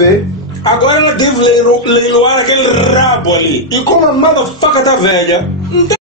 ver. Agora ela deve leilo- leiloar aquele rabo ali. E como a motherfucker tá velha, não tem.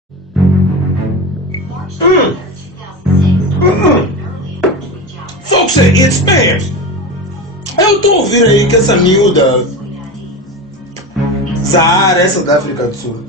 Hum. Hum. Folks, it's bad. Eu tô ouvindo aí que essa miúda. Zahara, essa da África do Sul.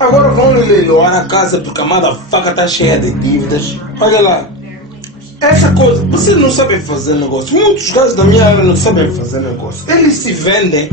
Agora vão leiloar a casa porque a motherfucker tá cheia de dívidas. Olha lá. Essa coisa, vocês não sabem fazer negócio. Muitos gajos da minha área não sabem fazer negócio. Eles se vendem.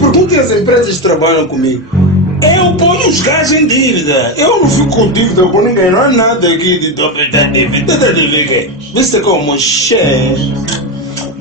Perguntem às empresas que trabalham comigo. Eu ponho os gajos em dívida. Eu não fico com dívida com ninguém. Não há nada aqui de dívida, dívida, dívida. Viste como chefe.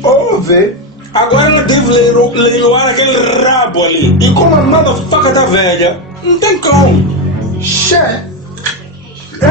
Ouve. Agora ela deve leilo- leiloar aquele rabo ali. E como a motherfucker tá velha, não tem como. Chefe.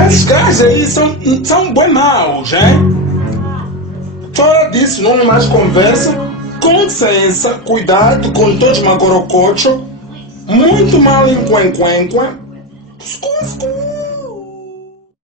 Esses gajos aí são, são bem maus, hein? Fora disso, não mais conversa. Licença, cuidado com todos os macorocochos. Muito mal em quen quen quen.